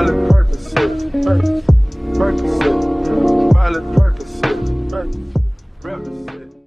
Miley Percocet, Percocet, Miley Percocet, Percocet.